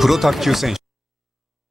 プロ卓球選手。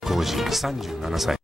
浩二37歳。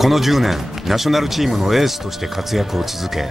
この10年ナショナルチームのエースとして活躍を続けオ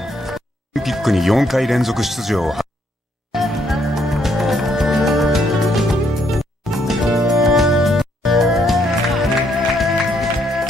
リンピックに4回連続出場をカ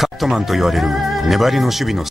ットマンと言われる粘りの守備の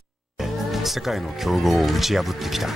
世界の強豪を打ち破ってきた。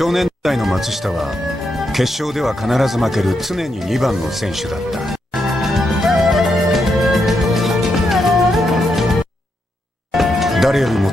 少年時代の松下は決勝では必ず負ける常に2番の選手だった。誰よりも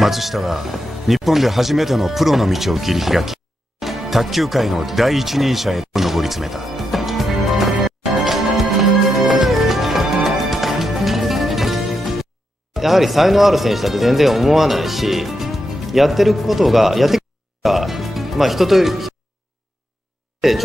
松下は日本で初めてのプロの道を切り開き卓球界の第一人者へと上り詰めた。やはり才能ある選手だと全然思わないしやってることがやってきたまあ人とち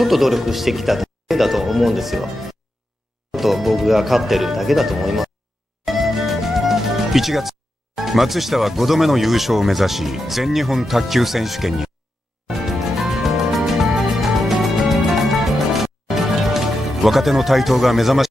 ょっと努力してきただけだと思うんですよ。ちょっと僕が勝ってるだけだと思います。1月。松下は5度目の優勝を目指し全日本卓球選手権に。若手の台頭が目覚まし。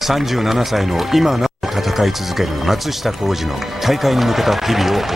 37歳の今な戦い続ける松下幸二の大会に向けた日々を追った。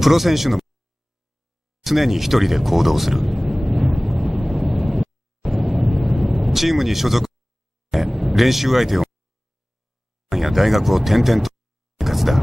プロ選手の常に一人で行動する。チームに所属練習相手をや大学を転々と生活だ。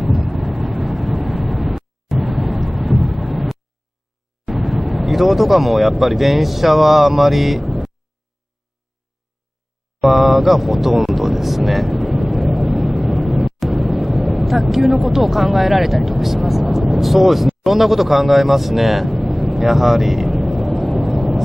移動とかもやっぱり電車はあまりがほとんどですね。卓球のことを考えられたりとかしますか？そうですね。いろんなこと考えますね。やはり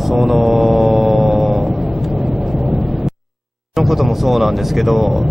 そののこともそうなんですけど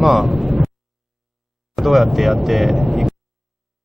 まあどうやってやっていく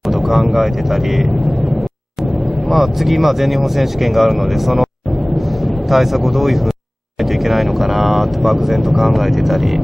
こと考えてたりまあ次、まあ、全日本選手権があるのでその対策をどういうふうにしないといけないのかなって漠然と考えてたり。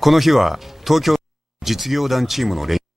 この日は東京実業団チームの練習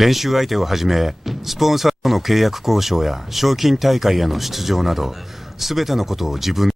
練習相手をはじめスポンサーとの契約交渉や賞金大会への出場など全てのことを自分で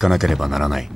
行かなければならない。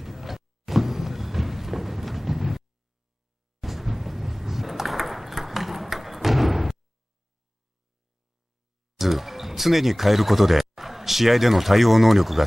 常に変えることで試合での対応能力が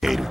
ている。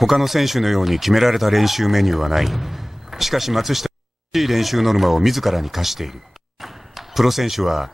他の選手のように決められた練習メニューはない。しかし松下はいい練習ノルマを自らに課している。プロ選手は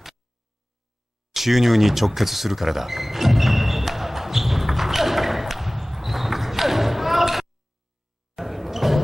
収入に直結するからだ。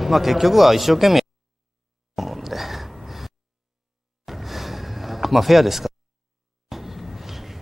まあ結局は一生懸命。思うんでまあフェアですか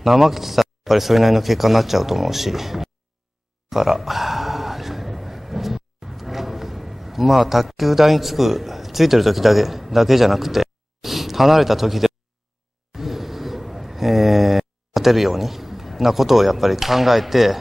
ら。怠けてたらやっぱりそれなりの結果になっちゃうと思うし。だから。まあ卓球台につくついてる時だけだけじゃなくて離れた時で、えー、勝てるようになことをやっぱり考えて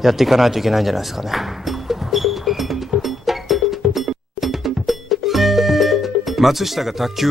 やっていかないといけないんじゃないですかね。松下が卓球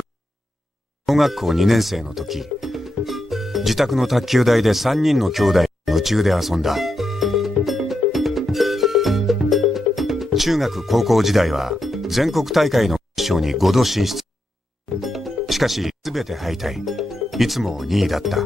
小学校2年生の時自宅の卓球台で3人の兄弟夢中で遊んだ中学高校時代は全国大会の決勝に5度進出。しかし全て敗退。いつも2位だった。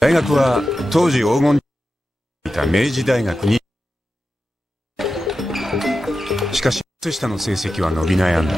大学は当時黄金いた明治大学に。しかし松下の成績は伸び悩んだ。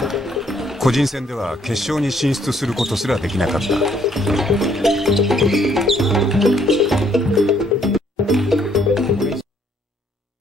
個人戦では決勝に進出することすらできなかった。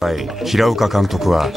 はい平岡監督は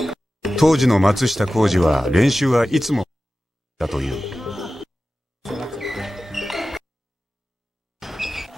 当時の松下浩二は練習はいつもだという。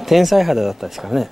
天才肌だったですからね。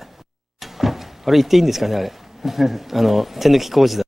あれ言っていいんですかねあれ。あの手抜き工事だ。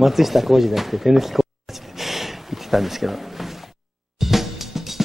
松下浩二じゃなくて手抜き工事って言ってたんですけど。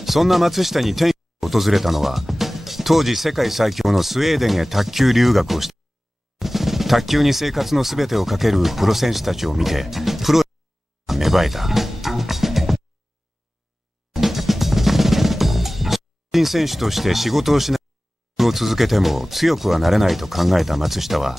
そんな松下に転機が訪れたのは当時世界最強のスウェーデンへ卓球留学をした卓球に生活の全てをかけるプロ選手たちを見てプロが芽生えた。新選手として仕事をしないを続けても強くはなれないと考えた松下は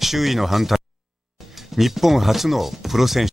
周囲の反対日本初のプロ選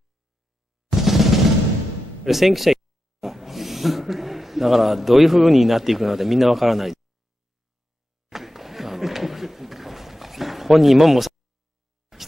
手。先駆者だからどういうふうになっていくのかみんなわからない。本人も模索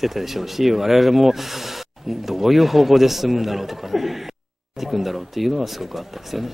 してたでしょうし我々もどういう方向で進むんだろうとか、ね、いくんだろうっていうのはすごくあったですよね。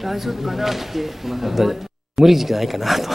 大丈夫かなって。無理じゃないかなと。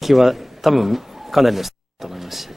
気は多分かなりの人だと思いますし、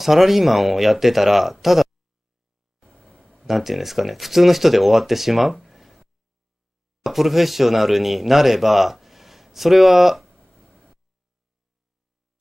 サラリーマンをやってたら、ただ、なんていうんですかね、普通の人で終わってしまう。プロフェッショナルになれば、それは、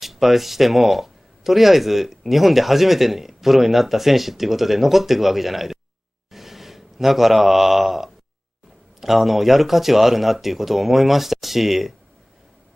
失敗しても、とりあえず日本で初めてにプロになった選手っていうことで残っていくわけじゃないですだから、あの、やる価値はあるなっていうことを思いましたし、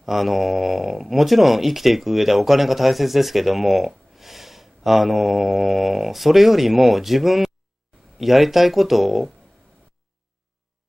あの、もちろん生きていく上ではお金が大切ですけども、あの、それよりも自分やりたいこと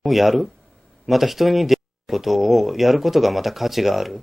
をやるまた人にできることをやることがまた価値がある。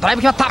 ドライブ決まった。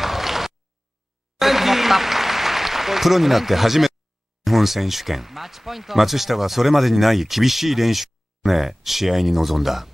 プロになって初めて日本選手権。松下はそれまでにない厳しい練習ね試合に臨んだ。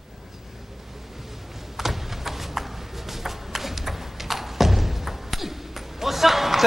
決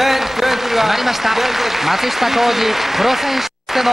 まりました。松下浩二プロ選手としての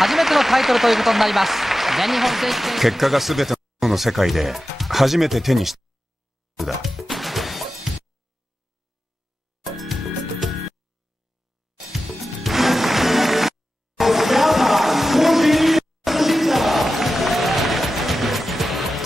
初めてのタイトルということになります。全日本選手権。結果が全ての世界で初めて手にした。だ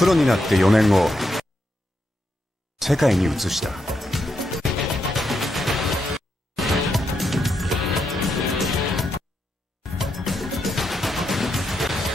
プロになって4年後世界に移した。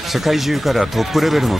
世界中からトップレベルの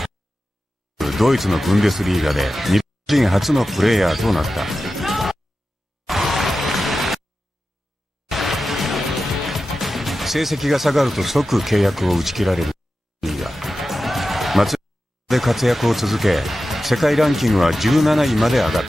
ドイツのブンデスリーガで日本人初のプレーヤーとなった。成績が下がると即契約を打ち切られる。リーガで活躍を続け世界ランキングは17位まで上がった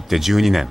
って12年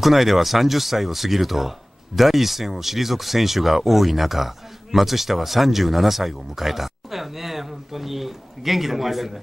国内では30歳を過ぎると第一線を退く選手が多い中松下は37歳を迎えただよね、本当に。元気だけですね。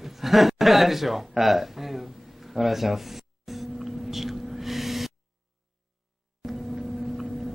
ないでしょ。はい。うんお願いします。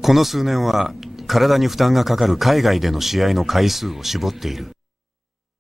この数年は体に負担がかかる海外での試合の回数を絞っている。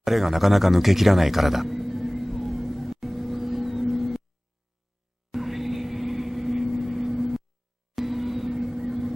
彼がなかなか抜けきらないからだ。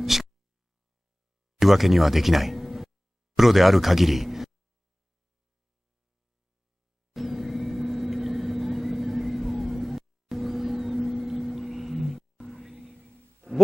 し言い訳にはできない。プロである限り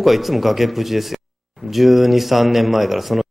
僕はいつも崖っぷちですよ。12、3年前からその、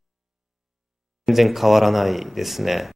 全然変わらないですね。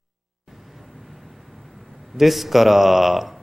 ですから、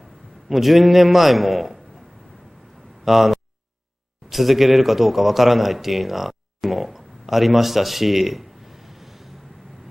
もう12年前も、あの、続けれるかどうかわからないっていうようなもありましたし、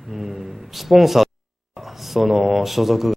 うん、スポンサー、その所属、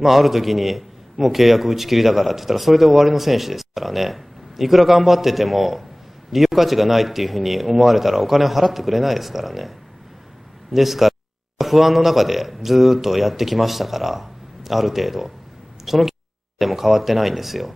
まあある時にもう契約打ち切りだからって言ったらそれで終わりの選手ですからね。いくら頑張ってても利用価値がないっていうふうに思われたらお金を払ってくれないですからね。ですから不安の中でずっとやってきましたからある程度。その気でも変わってないんですよ。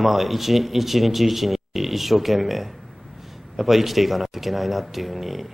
まあ一一日一日一生懸命やっぱり生きていかないといけないなっていうふうに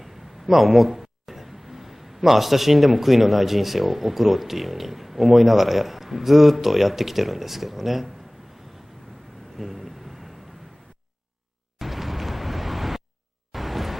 まあ思ってまあ明日死んでも悔いのない人生を送ろうっていうふうに思いながらずっとやってきてるんですけどね、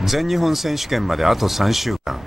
全日本選手権まであと3週間。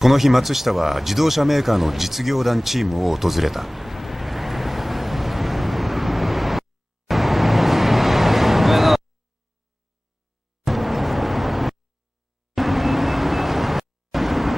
この日松下は自動車メーカーの実業団チームを訪れた。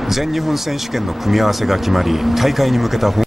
全日本選手権の組み合わせが決まり大会に向けた本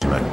決まる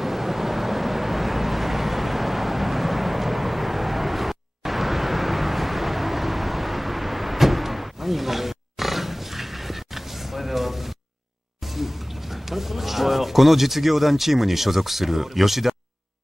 この実業団チームに所属する吉田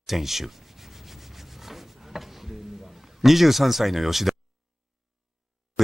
選手。23歳の吉田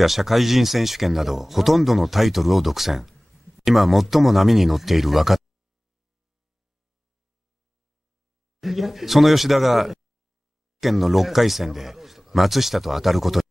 や社会人選手権などほとんどのタイトルを独占。今最も波に乗っている若手。その吉田が県の6回戦で松下と当たることに。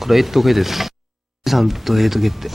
これエットゲです。ちゃんとエイトゲって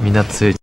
みんな強い。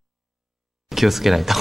気をつけないと。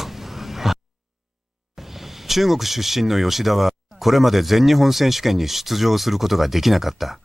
中国出身の吉田はこれまで全日本選手権に出場することができなかった。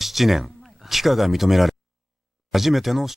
7年帰化が認められ初めての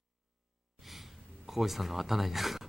浩司さんの当たないです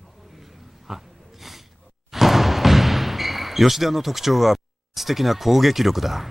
吉田の特徴は素敵な攻撃力だ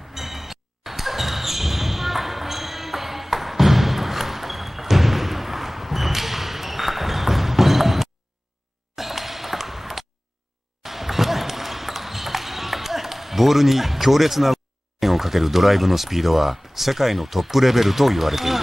ボールに強烈な をかけるドライブのスピードは世界のトップレベルと言われている。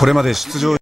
これまで出場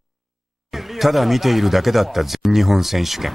ただ見ているだけだった全日本選手権。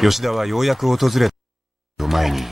吉田はようやく訪れた。前に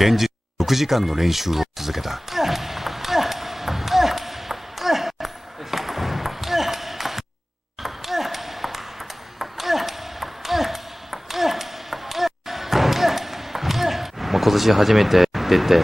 連日6時間の練習を続けた、今年初めて出て、うん、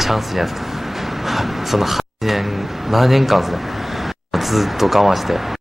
チャンスじゃないですかその8年7年間ですね。ずっと我慢して。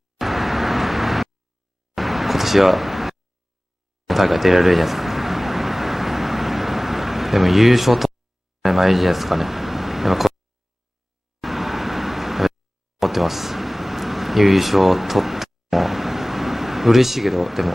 今年は大会出られるじゃないですか。でも優勝と前じゃないですかね。やっぱこ思ってます。優勝取っても嬉しいけどでも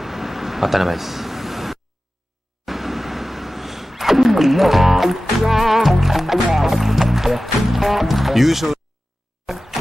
当たり前です。優勝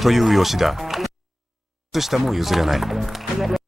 という吉田。松下も譲れない。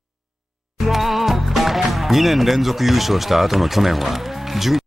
2年連続優勝した後の去年は準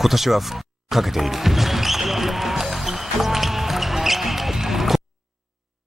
今年はふっかけている。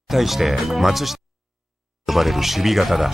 対して松下と呼ばれる守備型だ。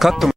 カット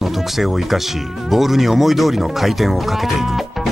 の特性を生かしボールに思い通りの回転をかけていく。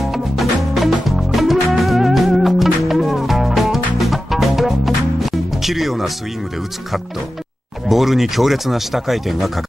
切るようなスイングで打つカット。ボールに強烈な下回転がかかる。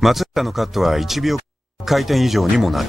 松下のカットは1秒回転以上にもなる。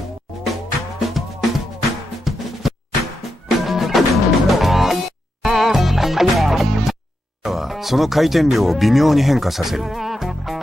はその回転量を微妙に変化させる。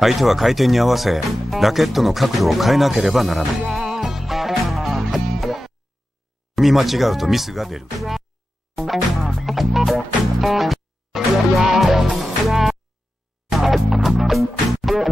相手は回転に合わせラケットの角度を変えなければならない。踏み間違うとミスが出る。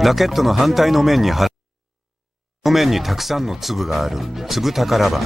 ラケットの反対の面に貼の面にたくさんの粒がある。粒宝箱。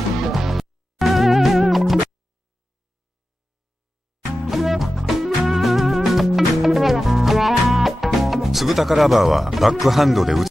粒高ラバーはバックハンドで打つ。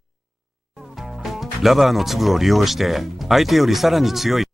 ラバーの粒を利用して相手よりさらに強い。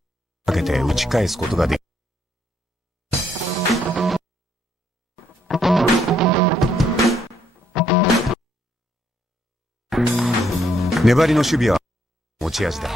かけて打ち返すことができる。粘りの守備は持ち味だ。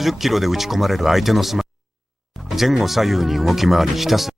50キロで打ち込まれる相手のスマ前後左右に動き回りひたす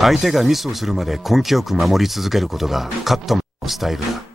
相手がミスをするまで根気よく守り続けることがカットマンのスタイルだ。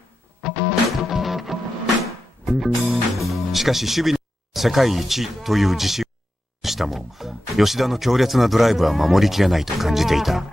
しかし守備に世界一という自信をしたも吉田の強烈なドライブは守りきれないと感じていた。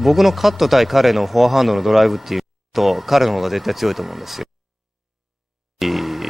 僕のカット対彼のフォアハンドのドライブっていうと彼の方が絶対強いと思うんですよ。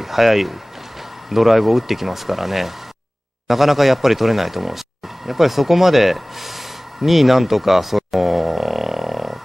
速いドライブを打ってきますからね。なかなかやっぱり取れないと思うしやっぱりそこまでになんとかそこ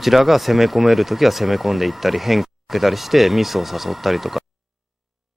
ちらが攻め込めるときは攻め込んでいったり変化けたりしてミスを誘ったりとか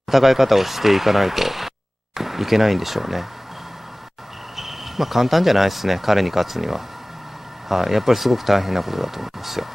戦い方をしていかないといけないんでしょうね。まあ簡単じゃないですね彼に勝つには。はい、やっぱりすごく大変なことだと思いますよ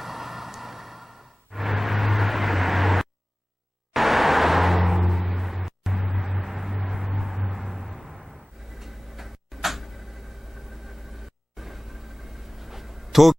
東京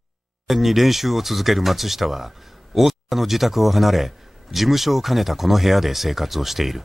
に練習を続ける松下は大阪の自宅を離れ事務所を兼ねたこの部屋で生活をしている。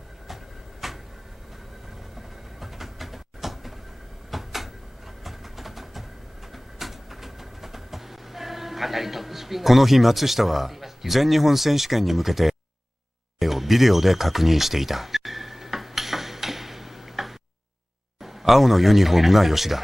この日松下は全日本選手権に向けてをビデオで確認していた。青のユニフォームが吉田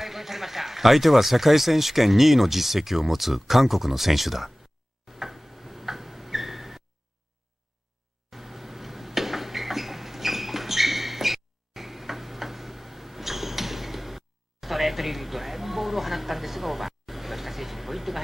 相手は世界選手権2位の実績を持つ韓国の選手だ。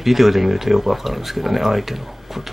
ビデオで見るとよくわかるんですけどね相手のこと。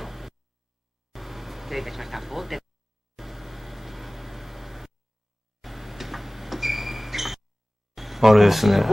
あれですね。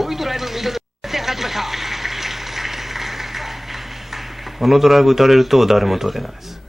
あのドライブ打たれると誰も取れないです。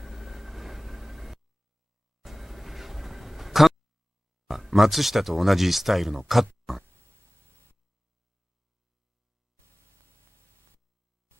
松下と同じスタイルのカット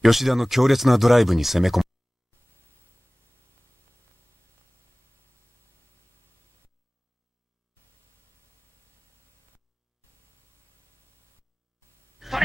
吉田の強烈なドライブに攻め込む。あ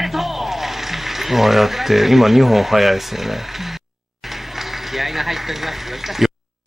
あやって今2本速いですよね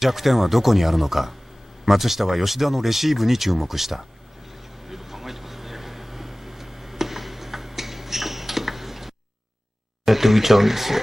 弱点はどこにあるのか。松下は吉田のレシーブに注目した。やって浮いちゃうんですよ。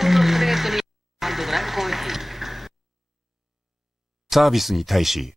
サービスに対し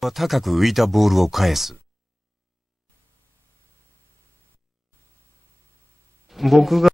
高く浮いたボールを返す。僕が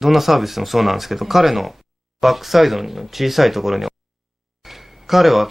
どんなサービスでもそうなんですけど彼のバックサイドの小さいところに彼は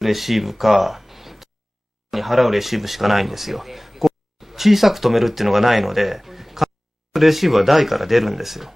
レシーブかに払うレシーブしかないんですよ。こう小さく止めるっていうのがないのでレシーブは台から出るんですよ。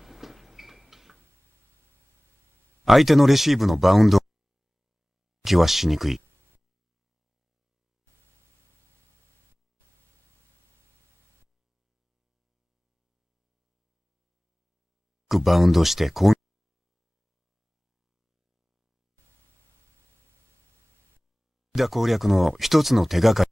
相手のレシーブのバウンド気はしにくい。クバウンドして攻撃攻略の一つの手がかり。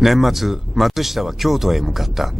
年末松下は京都へ向かった。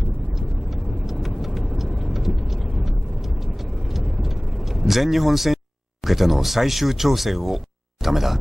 全日本選手に向けての最終調整をためだ。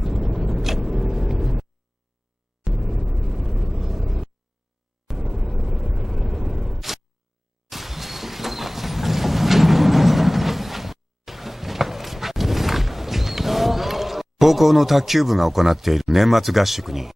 高校の卓球部が行っている年末合宿に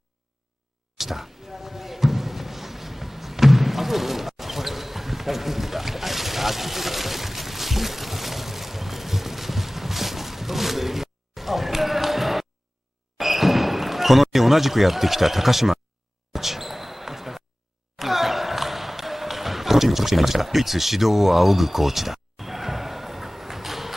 した。この日同じくやってきた高島。コーチこのチに所属していましたが唯一指導を仰ぐコーチだ。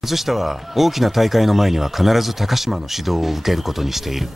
松下は大きな大会の前には必ず高島の指導を受けることにしている。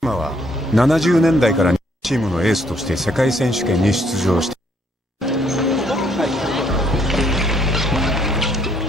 今は70年代からチームのエースとして世界選手権に出場して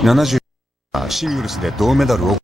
70シングルスで銅メダルを。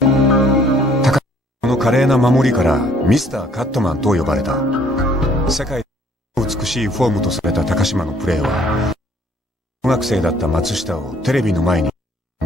高この華麗な守りからミスターカットマンと呼ばれた。世界の美しいフォームとされた高島のプレーは小学生だった松下をテレビの前に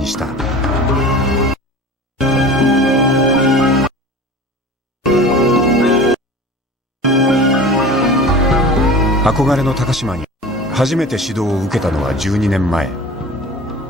した。憧れの高島に初めて指導を受けたのは12年前。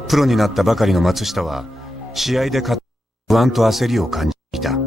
プロになったばかりの松下は試合で勝った不安と焦りを感じていた。今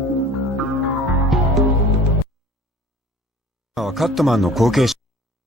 はカットマンの後継者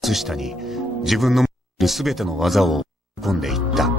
松下に自分の持っている全ての技を込んでいった。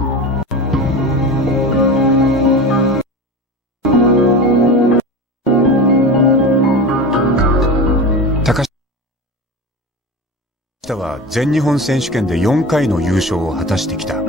下は全日本選手権で4回の優勝を果たしてきた。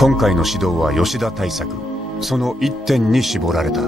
今回の指導は吉田対策その一点に絞られた。あ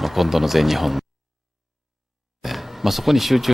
の今度の全日本、まあ、そこに集中。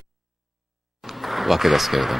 わけですけれども、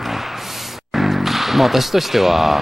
まあ、私としては、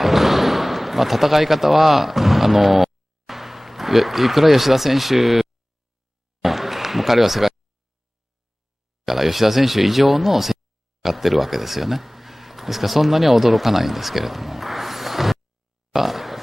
まあ、戦い方はあのいくら吉田選手もう彼は世界から吉田選手以上の選手を使ってるわけですよね。ですからそんなには驚かないんですけれども。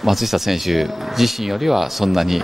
松下選手自身よりはそんなに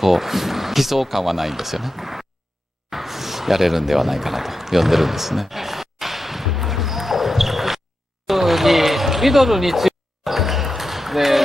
こう悲壮感はないんですよね。やれるんではないかなと呼んでるんですね。ミドルに強いで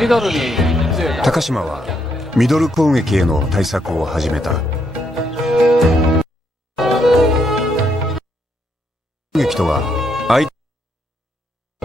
ミドルに強い高島はミドル攻撃への対策を始めた。攻撃とは相手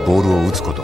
ボールを打つこと。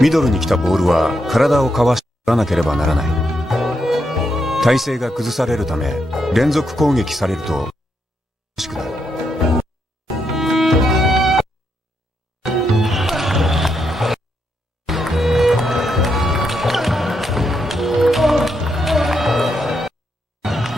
ミドルに来たボールは体をかわし取らなければならない。体勢が崩されるため連続攻撃されるとしくなる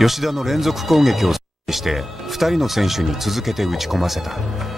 吉田の連続攻撃をして2人の選手に続けて打ち込ませた。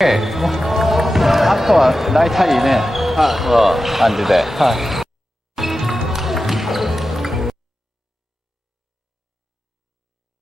あとは大体ね、はい、感じで、はい。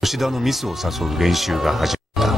吉田のミスを誘う練習が始まった。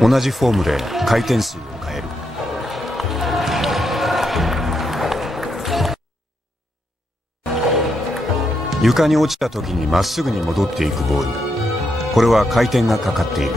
同じフォームで回転数を床に落ちた時にまっすぐに戻っていくボール。これは回転がかかっている。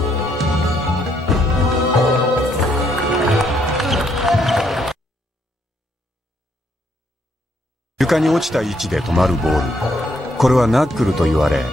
床に落ちた位置で止まるボール。これはナックルと言われ。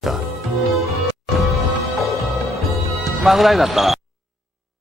だ今ぐらいだったら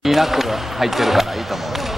いいナックル入ってるからいいと思う。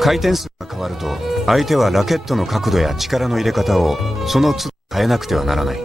回転数が変わると相手はラケットの角度や力の入れ方をその都度変えなくてはならない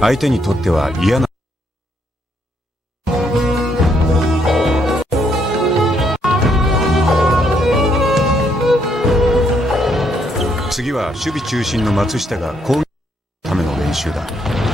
相手にとっては嫌な次は守備中心の松下が攻撃のための練習だ。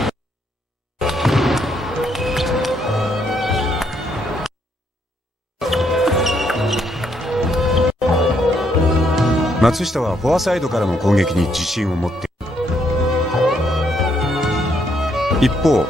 松下はフォアサイドからの攻撃に自信を持っている。一方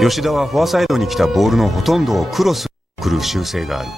吉田はフォアサイドに来たボールのほとんどをクロスに送る習性がある。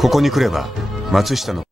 ここに来れば松下の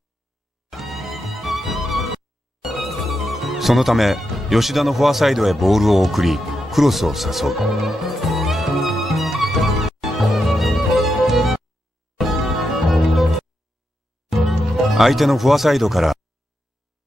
そのため吉田のフォアサイドへボールを送りクロスを誘う。相手のフォアサイドから。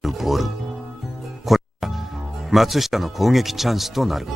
ボール。これが松下の攻撃チャンスとなる。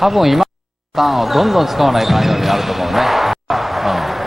多分今のターンをどんどん使わないかんようになると思うね、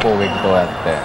攻撃どうやって、ね。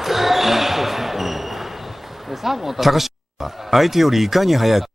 うん、でサーブも高島は相手よりいかに早く攻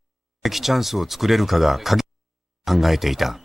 撃チャンスを作れるかが鍵考えていた。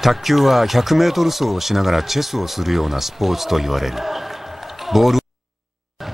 卓球は 100m 走をしながらチェスをするようなスポーツと言われる。ボール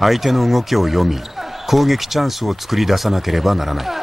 相手の動きを読み攻撃チャンスを作り出さなければならない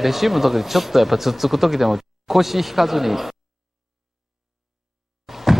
レシーブの時にちょっとやっぱつっつく時でも腰引かずに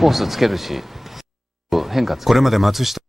コースつけるし変化つける。これまで松下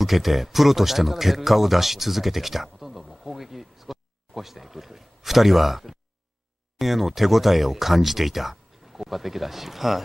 を受けてプロとしての結果を出し続けてきた。ほとんどもう攻撃少し起こしていくという二人はへの手応えを感じていた。効果的だし。はい。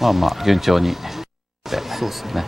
まあまあ順調に。そうですね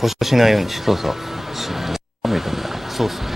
故障しないようにし。そうそう。寒い時だからそうですね。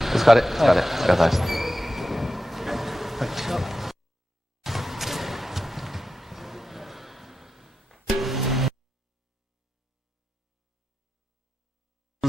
お疲れお疲れ。お疲れ様でした。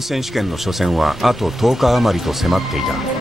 選手権の初戦はあと10日余りと迫っていた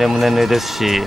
齢も年齢ですし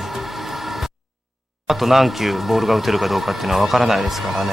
あと何球ボールが打てるかどうかっていうのは分からないですからね。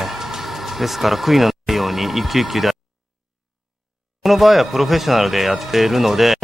ですから悔いのないように一球一球でこの場合はプロフェッショナルでやっているので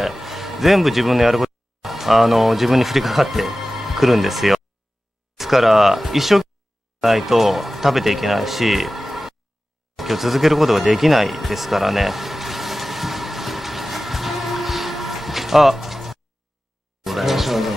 全部自分のやることあの自分に降りかかってくるんですよ。ですから一生懸命ないと食べていけないし今日続けることができないですからね。あ。お願います。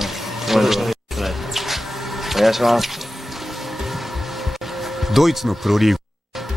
お願いします。ドイツのプロリーグ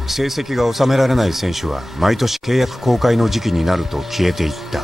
成績が収められない選手は毎年契約更改の時期になると消えていった。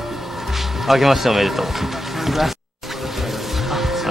明けましておめでとう。お願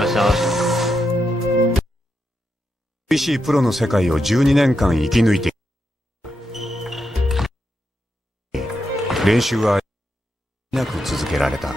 いします。厳しいプロの世界を12年間生き抜いて練習はなく続けられた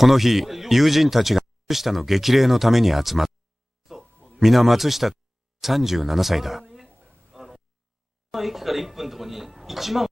この日友人たちが松下の激励のために集まった。皆松下37歳だ。駅から1分のとこに1万。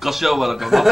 柏原が型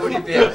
破りペア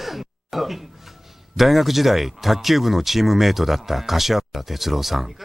大学時代卓球部のチームメイトだった柏原哲郎さん。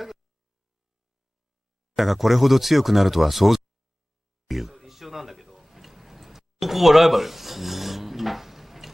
だがこれほど強くなるとは想像ここはライバル。よ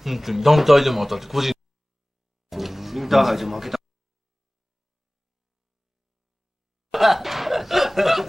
本当に。団体でも当たって個人。インターハイで負けた。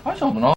大したことな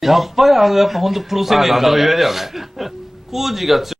やっぱりあの、やっぱ本当プロ宣言から。あ何でも言えるよねコージが強い。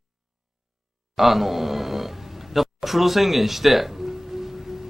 あのー、やっぱプロ宣言して、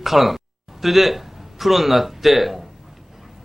からなの。それで、プロになって、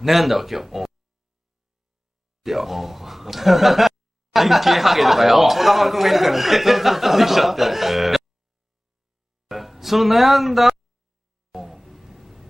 悩んだわけよ。よ。円形ハゲとかよ。小玉君がいるからねできちゃって。その悩んだ、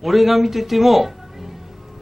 俺が見てても、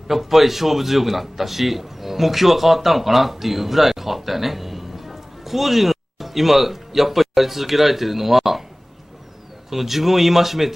やっぱり勝負強くなったし、目標は変わったのかなっていうぐらい変わったよね。工事の今、やっぱりやり続けられてるのは、この自分を戒めて、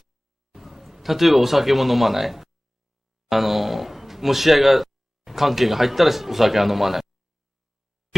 例えばお酒も飲まない。あの、もう試合が、関係が入ったらお酒は飲まない。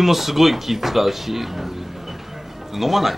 もすごい気使うし。飲まない？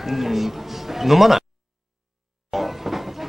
飲まない？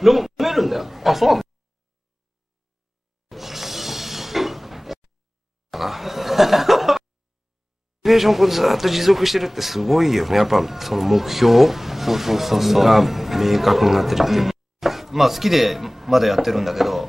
飲めるんだよ。あ、そうなのモチベーションこうずっと持続してるってすごいよね。やっぱその目標が明確になってるっていう。まあ好きでまだやってるんだけど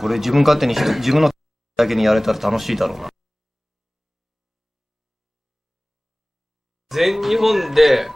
これ自分勝手に人自分のだけにやれたら楽しいだろうな全日本で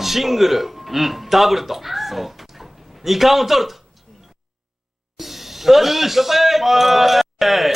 シングル、ダブルと2冠を取ると。よし乾杯!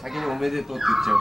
先におめでとうって言っちゃ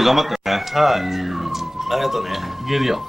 う。頑張ってね。はい。ありがとうね。いけるよ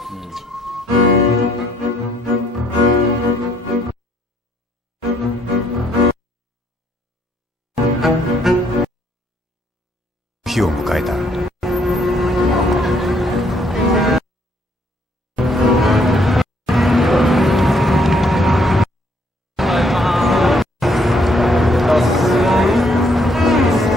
日を迎えた。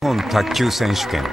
日本卓球選手権。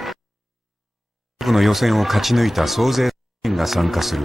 の予選を勝ち抜いた総勢人が参加する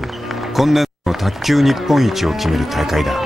今年の卓球日本一を決める大会だ。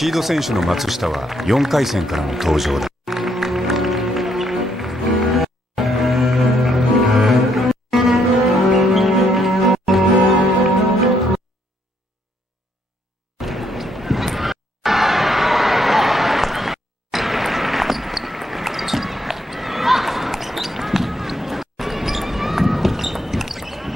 シード選手の松下は4回戦からの登場だ。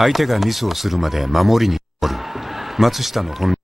相手がミスをするまで守りに残る松下の本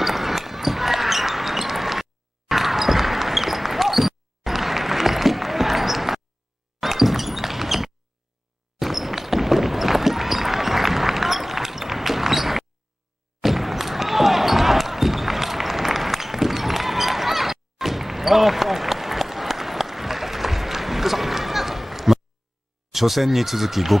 初戦に続き5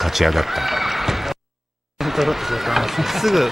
勝ち上がった。すぐ。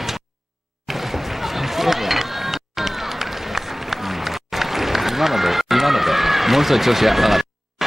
今ので今のでもう一度調子が上がった、う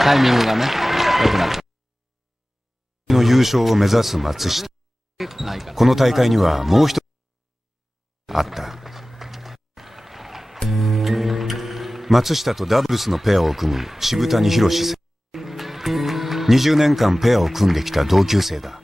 ん、タイミングがね良くなった。の優勝を目指す松下。この大会にはもう一つあった松下とダブルスのペアを組む渋谷博史20年間ペアを組んできた同級生だ。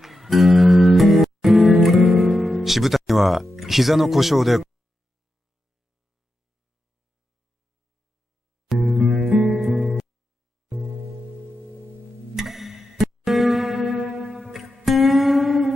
渋谷は膝の故障で。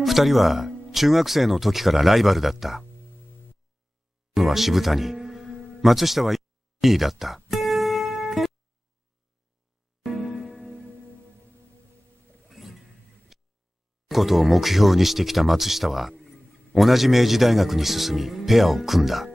二人は中学生の時からライバルだった。のは渋谷松下は2位だった。ことを目標にしてきた松下は同じ明治大学に進みペアを組んだ。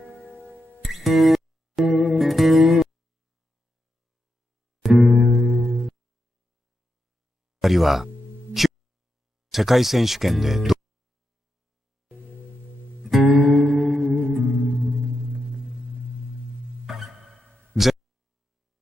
二人は世界選手権で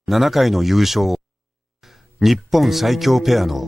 7回の優勝。日本最強ペアの。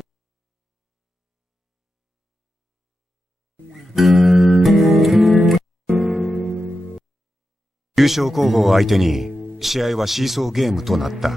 優勝候補を相手に試合はシーソーゲームとなった。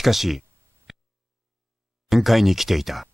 しかし限界に来ていた。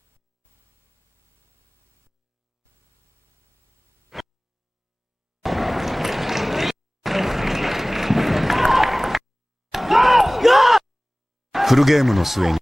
フルゲームの末に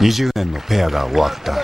20年のペアが終わった。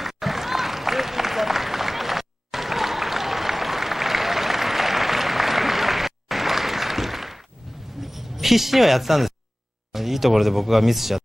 必死にはやってたんです。いいところで僕がミスしちゃっ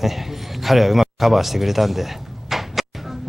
て、ね、彼はうまくカバーしてくれたんで。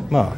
まあ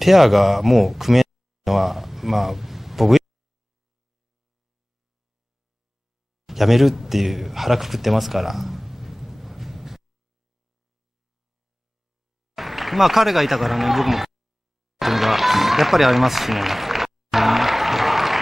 ペアがもう組めないのはまあ僕やめるっていう腹くくってますから。まあ彼がいたからね僕も。やっぱりありますしね、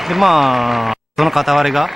でまあその片割れが？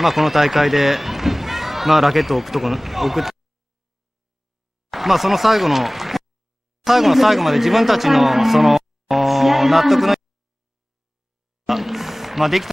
まあこの大会でまあラケットを置くとこ置くまあその最後の最後の最後まで自分たちのその納得のまあできた。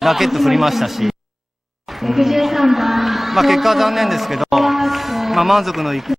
ラケット振りましたし、うん。まあ結果は残念ですけど、まあ満足のいくな。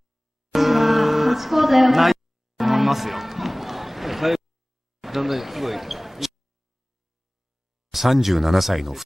いと思いますよ。だんだんすごい37歳の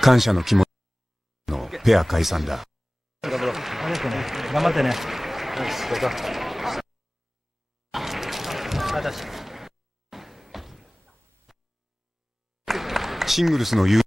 感謝の気持ちのペア解散だ。頑張ってね。シングルスの優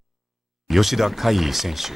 吉田海衣選手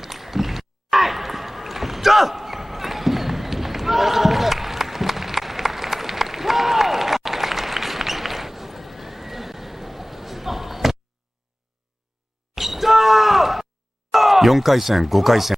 4回戦5回戦。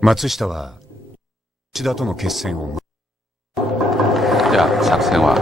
松下は内田との決戦を。じゃあ作戦は？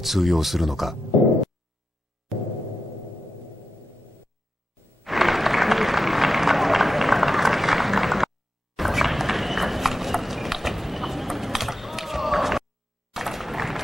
で通用するのか。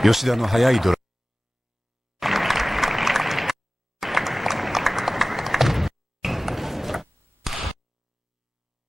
吉田の速いドラ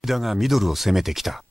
吉田がミドルを攻めてきた。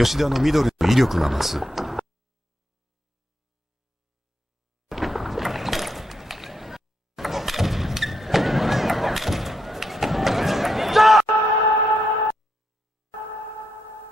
吉田のミドルの威力が増す。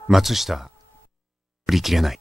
松下振り切れない。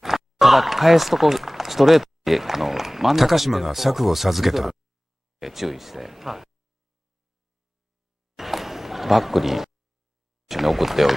ただ返すとこストレートにあの真ん中高島が策を授けた。え注意して、バックに一緒に送っておいて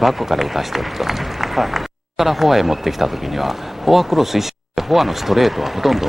バックから打たしておくと、からフォアへ持ってきた時にはフォアクロス一瞬でフォアのストレートはほとんど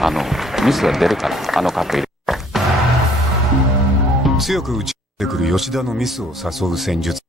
あのミスが出るからあのカット入れ強く打ち込んでくる吉田のミスを誘う戦術。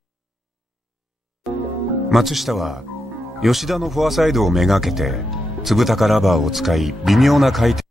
松下は吉田のフォアサイドをめがけて粒高ラバーを使い微妙な回転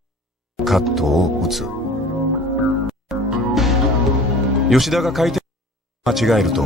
カットを打つ。吉田が回転間違えると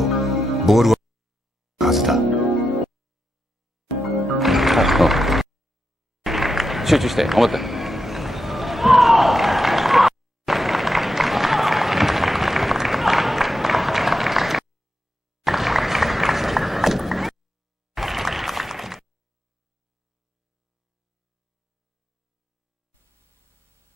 ボールははずだ。集中して頑張って。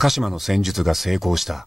高島の戦術が成功した。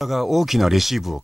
が大きなレシーブを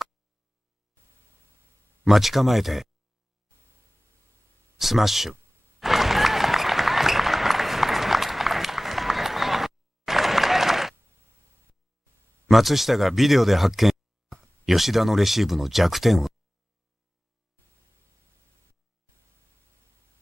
待ち構えてスマッシュ。松下がビデオで発見。吉田のレシーブの弱点を。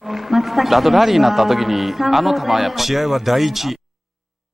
あとラリーになった時にあの球はやっぱ試合は第一。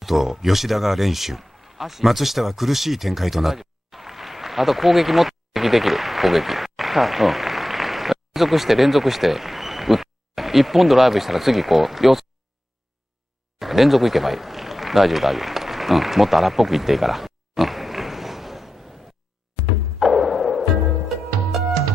と吉田が連取。松下は苦しい展開となった。あと攻撃もできる攻撃、うん、連続して連続して打っ一本ドライブしたら次こう要す連続いけばいい。大丈夫大丈夫、うん、もっと荒っぽくいっていいから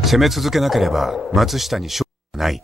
攻め続けなければ松下に勝利はない。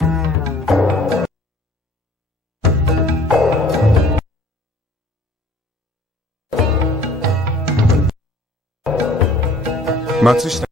松下。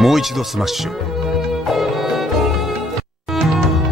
もう一度スマッシュ。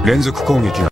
連続攻撃が。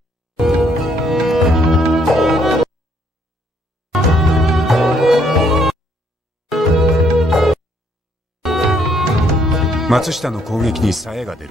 松下の攻撃に冴えが出る。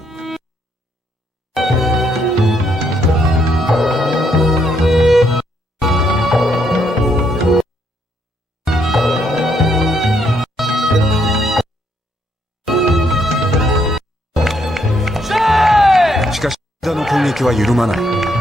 しかし田の攻撃は緩まない。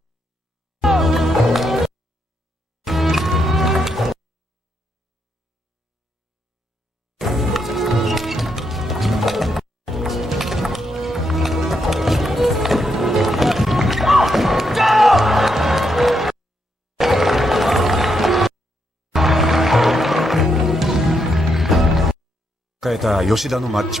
変えた吉田のマッチ。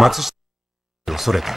松下を恐れた。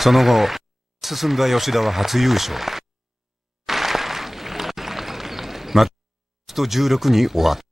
その後進んだ吉田は初優勝。マッチと16に終わった。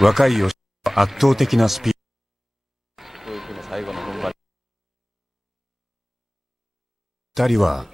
若い吉田圧倒的なスピード。最後の踏ん張り二人は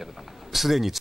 すでに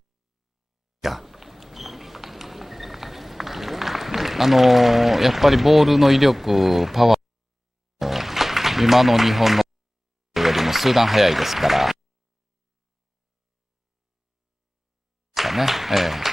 あのーやっぱりボールの威力、パワー、今の日本のよりも数段速いですから、ねええ、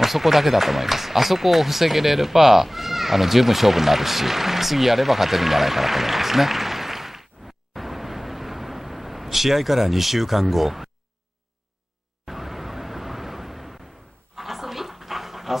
もうそこだけだと思います。あそこを防げれれば、あの十分勝負になるし、次やれば勝てるんじゃないかなと思いますね。試合から2週間後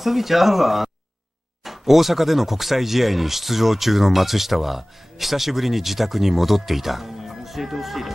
遊び？ちゃうわ。大阪での国際試合に出場中の松下は久しぶりに自宅に戻っていた教えてほしいらしいよ。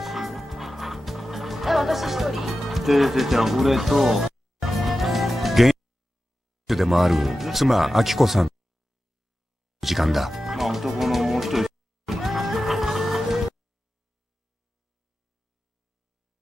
え、私一人？で、で、じゃあ俺と、でもある妻明子さん。時間だ。まあ男のもう一人。日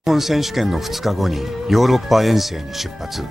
本選手権の2日後にヨーロッパ遠征に出発。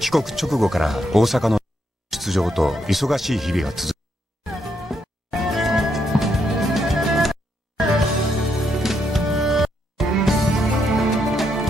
帰国直後から大阪の出場と忙しい日々が続く。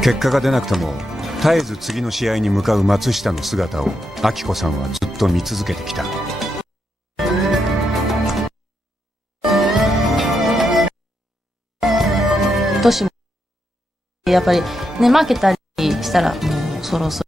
結果が出なくても絶えず次の試合に向かう松下の姿を明子さんはずっと見続けてきた。年もやっぱりね負けたりしたらもうそろそろ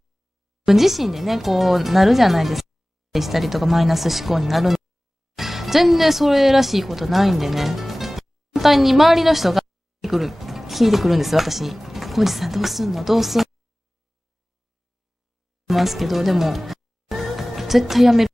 自分自身でねこうなるじゃないですか。したりとかマイナス思考になる全然それらしいことないんでね。反対に周りの人が聞いてくるてくるんです。私に「浩二さんどうす。んのどうす。ん?」ますけどでも絶対やめる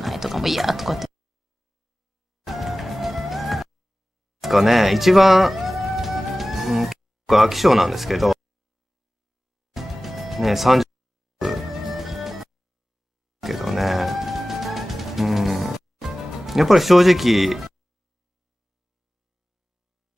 ないとかも嫌とかって。ですかね。一番、うん、結構飽き性なんですけどね30けどね。うん。やっぱり正直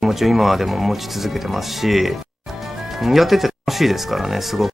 気持ちを今でも持ち続けてますしやってて楽しいですからねすごく、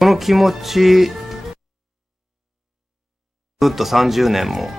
この気持ちずっと30年も。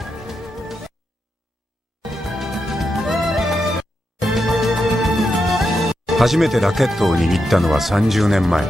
初めてラケットを握ったのは30年前。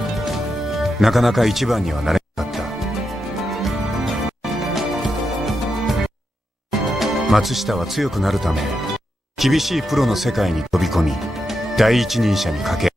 なかなか一番にはなれなかった。松下は強くなるため厳しいプロの世界に飛び込み第一人者にかけ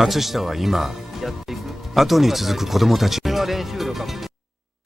松下は今後に続く子供たちに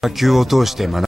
野球を通して学い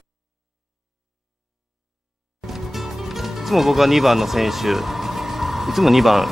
つも僕は2番の選手いつも2番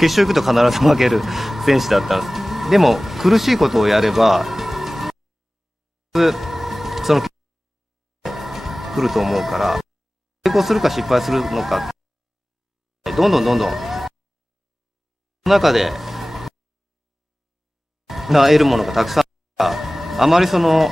決勝行くと必ず負ける 選手だった。ですでも苦しいことをやればその来ると思うから成功するか失敗するのかどんどんどんどんその中でな得るものがたくさんあるからあまりその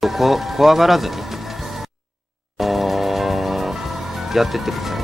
こ怖がらずにやってってください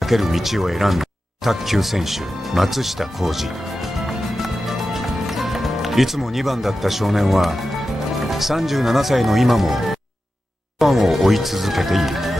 かける道を選んだ卓球選手松下幸二。いつも2番だった少年は37歳の今もファンを追い続けている。